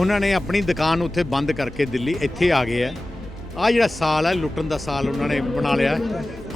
ਉਹਨਾਂ ਨੇ ਆਪਣੀ ਦੁਕਾਨ ਉੱਥੇ ਬੰਦ ਕਰਕੇ ਦਿੱਲੀ ਇੱਥੇ ਆ ਗਏ ਆ। ਆ ਜਿਹੜਾ ਸਾਲ ਹੈ ਲੁੱਟਣ ਦਾ ਸਾਲ ਉਹਨਾਂ ਨੇ ਬਣਾ ਲਿਆ।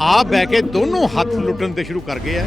ਆ ਬਹਿ ਕੇ ਦੋਨੋਂ ਹੱਥ ਲੁੱਟਣ ਤੇ ਸ਼ੁਰੂ ਕਰ ਗਏ ਆ।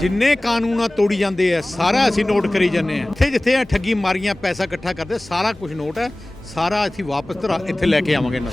ਜਿੰਨੇ ਕਾਨੂੰਨ ਆ ਤੋੜੀ ਜਾਂਦੇ ਆ, ਸਾਰਾ ਅਸੀਂ ਨੋਟ ਕਰੀ ਜਾਂਦੇ ਆ। ਇੱਥੇ ਜਿੱਥੇ ਆ ਠੱਗੀ ਮਾਰੀਆਂ, ਪੈਸਾ ਇਕੱਠਾ ਕਰਦੇ, ਸਾਰਾ ਕੁਝ ਨੋਟ ਹੈ ਸਾਰਾ ਅਸੀਂ ਵਾਪਸ ਧਰਾ ਇੱਥੇ ਲੈ ਕੇ ਆਵਾਂਗੇ ਨਾ।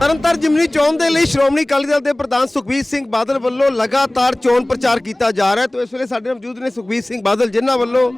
ਤਰਨਤਾਰਨ ਜਿਮਨੀ ਚੋਣ ਦੇ ਲਈ ਸ਼੍ਰੋਮਣੀ ਅਕਾਲੀ ਦਲ ਦੇ ਪ੍ਰਧਾਨ ਸੁਖਬੀਰ ਸਿੰਘ ਬਾਦਲ ਵੱਲੋਂ ਲਗਾਤਾਰ ਚੋਣ ਪ੍ਰਚਾਰ ਕੀਤਾ ਜਾ ਰਿਹਾ ਹੈ। ਤੇ ਇਸ ਵੇਲੇ ਸਾਡੇ ਨਾਲ ਮੌਜੂਦ ਨੇ ਸੁਖਬੀਰ ਸਿੰਘ ਬਾਦਲ, ਜਿਨ੍ਹਾਂ ਵੱਲੋਂ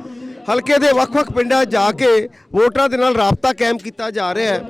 ਹਲਕੇ ਦੇ ਵੱਖ-ਵੱਖ ਪਿੰਡਾਂ ਜਾ ਕੇ ਵੋਟਰਾਂ ਦੇ ਨਾਲ ਰਾਬਤਾ ਕਾਇਮ ਕੀਤਾ ਜਾ ਰਿਹਾ ਹੈ।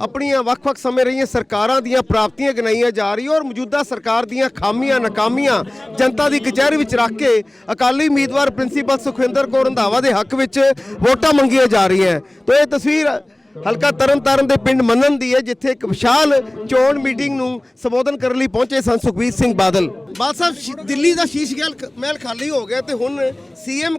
ਆਪਣੀਆਂ ਵੱਖ-ਵੱਖ ਸਮੇਂ ਰਹੀਆਂ ਸਰਕਾਰਾਂ ਦੀਆਂ ਪ੍ਰਾਪਤੀਆਂ ਗਿਣਾਈਆਂ ਜਾ ਰਹੀਆਂ ਔਰ ਮੌਜੂਦਾ ਸਰਕਾਰ ਦੀਆਂ ਖਾਮੀਆਂ, ਨਾਕਾਮੀਆਂ ਜਨਤਾ ਦੀ ਕਚਹਿਰੀ ਵਿੱਚ ਰੱਖ ਕੇ ਅਕਾਲੀ ਉਮੀਦਵਾਰ ਪ੍ਰਿੰਸੀਪਲ ਸੁਖਵਿੰਦਰ ਕੌਰ ਰੰਧਾਵਾ ਦੇ ਹੱਕ ਵਿੱਚ ਵੋਟਾਂ ਮੰਗੀਆਂ ਜਾ ਰਹੀਆਂ। ਤਾਂ ਇਹ ਤਸਵੀਰ ਹਲਕਾ ਤਰਨਤਾਰਨ ਦੇ ਪਿੰਡ ਮੰਨਣ ਦੀ ਹੈ ਜਿੱਥੇ ਇੱਕ ਵਿਸ਼ਾਲ ਚੋਣ ਮੀਟਿੰਗ ਨੂੰ ਸੰਬੋਧਨ ਕਰਨ ਲਈ ਪਹੁੰਚੇ ਸਨ ਸੁਖਬੀਰ ਸਿੰਘ ਬਾਦਲ। ਬਾਦ ਸਾਹਿਬ ਦਿੱਲੀ ਦਾ ਸ਼ੀਸ਼ ਮਹਿਲ ਖਾਲੀ ਹੋ ਗਿਆ ਤੇ ਹੁਣ ਸੀਐਮ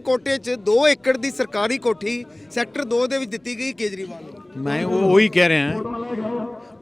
ਕੋਟੇ 'ਚ 2 ਏਕੜ ਦੀ ਸਰਕਾਰੀ ਕੋਠੀ ਸੈਕਟਰ 2 ਦੇ ਵਿੱਚ ਦਿੱਤੀ ਗਈ ਕੇਜਰੀਵਾਲ ਨੂੰ। ਮੈਂ ਉਹ ਉਹੀ ਕਹਿ ਰਿਹਾ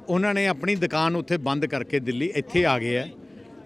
ਉਹਨਾਂ ਨੇ ਆਪਣੀ ਦੁਕਾਨ ਉੱਥੇ ਬੰਦ ਕਰਕੇ ਦਿੱਲੀ ਇੱਥੇ ਆ ਗਏ ਆ।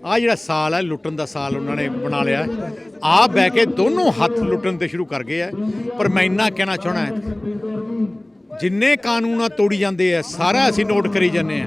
ਆ ਜਿਹੜਾ ਸਾਲ ਹੈ ਲੁੱਟਣ ਦਾ ਸਾਲ ਉਹਨਾਂ ਨੇ ਬਣਾ ਲਿਆ। ਆ ਬਹਿ ਕੇ ਦੋਨੋਂ ਹੱਥ ਲੁੱਟਣ ਤੇ ਸ਼ੁਰੂ ਕਰ ਗਏ ਆ। ਪਰ ਮੈਂ ਇੰਨਾ ਕਹਿਣਾ ਚਾਹਣਾ ਹੈ ਜਿੰਨੇ ਕਾਨੂੰਨ ਆ ਤੋੜੀ ਜਾਂਦੇ ਆ ਸਾਰਾ ਅਸੀਂ ਨੋਟ ਕਰੀ ਜਾਂਦੇ ਆ।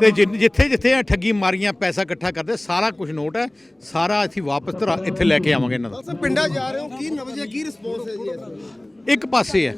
ਤੇ ਜਿੱਥੇ ਜਿੱਥੇ ਆ ਠੱਗੀ ਮਾਰੀਆਂ ਪੈਸਾ ਇਕੱਠਾ ਕਰਦੇ ਸਾਰਾ ਕੁਝ ਨੋਟ ਹੈ ਸਾਰਾ ਅਸੀਂ ਵਾਪਸ ਧਰਾ ਇੱਥੇ ਲੈ ਕੇ ਆਵਾਂਗੇ ਇਹਨਾਂ ਦਾ। ਸਾਹਿਬ ਪਿੰਡਾਂ ਜਾ ਰਹੇ ਹੋ ਕੀ ਨਵਜੇ ਕੀ ਰਿਸਪੌਂਸ ਹੈ ਜੀ? ਇੱਕ ਪਾਸੇ ਹੈ।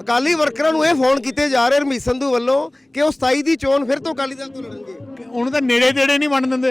ਅਕਾਲੀ ਵਰਕਰਾਂ ਨੂੰ ਇਹ ਫੋਨ ਕੀਤੇ ਜਾ ਰਹੇ ਰਮੀਤ ਸੰਧੂ ਵੱਲੋਂ ਕਿ ਉਹ 27 ਦੀ ਚੋਣ ਫਿਰ ਤੋਂ ਅਕਾਲੀ ਦਲ ਤੋਂ ਲੜਨਗੇ। ਉਹਨੂੰ ਤਾਂ ਨੇੜੇ ਤੇੜੇ ਨਹੀਂ ਵੰਡ ਦਿੰਦੇ।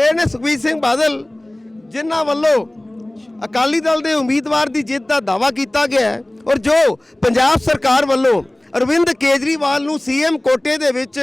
ਇਹ ਨੇ ਸੁਖਬੀਰ ਸਿੰਘ ਬਾਦਲ ਜਿਨ੍ਹਾਂ ਵੱਲੋਂ ਅਕਾਲੀ ਦਲ ਦੇ ਉਮੀਦਵਾਰ ਦੀ ਜਿੱਤ ਦਾ ਦਾਵਾ ਕੀਤਾ ਗਿਆ ਹੈ ਔਰ ਜੋ ਪੰਜਾਬ ਸਰਕਾਰ ਵੱਲੋਂ ਅਰਵਿੰਦ ਕੇਜਰੀਵਾਲ ਨੂੰ ਸੀਐਮ ਕੋਟੇ ਦੇ ਵਿੱਚ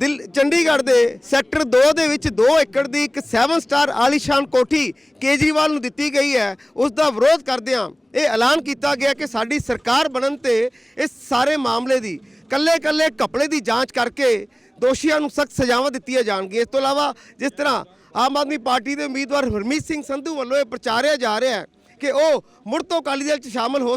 ਦਿਲ ਚੰਡੀਗੜ੍ਹ ਦੇ ਸੈਕਟਰ 2 ਦੇ ਵਿੱਚ 2 ਏਕੜ ਦੀ ਇੱਕ 7 ਸਟਾਰ ਆਲੀਸ਼ਾਨ ਕੋਠੀ ਕੇਜਰੀਵਾਲ ਨੂੰ ਦਿੱਤੀ ਗਈ ਹੈ, ਉਸ ਦਾ ਵਿਰੋਧ ਕਰਦਿਆਂ ਇਹ ਐਲਾਨ ਕੀਤਾ ਗਿਆ ਕਿ ਸਾਡੀ ਸਰਕਾਰ ਬਣਨ ਤੇ ਇਸ ਸਾਰੇ ਮਾਮਲੇ ਦੀ ਕੱਲੇ-ਕੱਲੇ ਕਪੜੇ ਦੀ ਜਾਂਚ ਕਰਕੇ ਦੋਸ਼ੀਆਂ ਨੂੰ ਸਖਤ ਸਜ਼ਾਵਾਂ ਦਿੱਤੀਆਂ ਜਾਣਗੀਆਂ। ਇਸ ਤੋਂ ਇਲਾਵਾ ਜਿਸ ਤਰ੍ਹਾਂ ਆਮ ਆਦਮੀ ਪਾਰਟੀ ਦੇ ਉਮੀਦਵਾਰ ਹਰਮੀਤ ਸਿੰਘ ਸੰਧੂ ਵੱਲੋਂ ਇਹ ਪ੍ਰਚਾਰਿਆ ਜਾ ਰਿਹਾ ਹੈ ਕਿ ਉਹ ਮੁੜ ਤੋਂ ਅਕਾਲੀ ਦਲ 'ਚ ਸ਼ਾਮਲ ਹੋ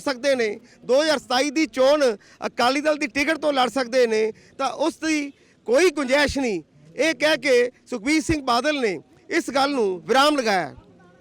ਸਕਦੇ ਨੇ। 2027 ਦੀ ਚੋਣ ਅਕਾਲੀ ਦਲ ਦੀ ਟਿਕਟ ਤੋਂ ਲੜ ਸਕਦੇ ਨੇ। ਤਾਂ ਉਸ ਦੀ ਕੋਈ ਗੁੰਜਾਇਸ਼ ਨਹੀਂ। ਇਹ ਕਹਿ ਕੇ ਸੁਖਬੀਰ ਸਿੰਘ ਬਾਦਲ ਨੇ ਇਸ ਗੱਲ ਨੂੰ ਵਿਰਾਮ ਲਗਾਇਆ।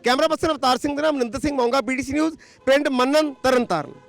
ਕੈਮਰਾ ਪਰਸਨ ਅਵਤਾਰ ਸਿੰਘ ਦੇ ਨਾਮ ਮਨਿੰਦਰ ਸਿੰਘ ਮੌਂਗਾ ਪੀਡੀਸੀ ਨਿਊਜ਼ ਪਿੰਡ ਮੰਨਨ ਤਰਨਤਾਰਨ।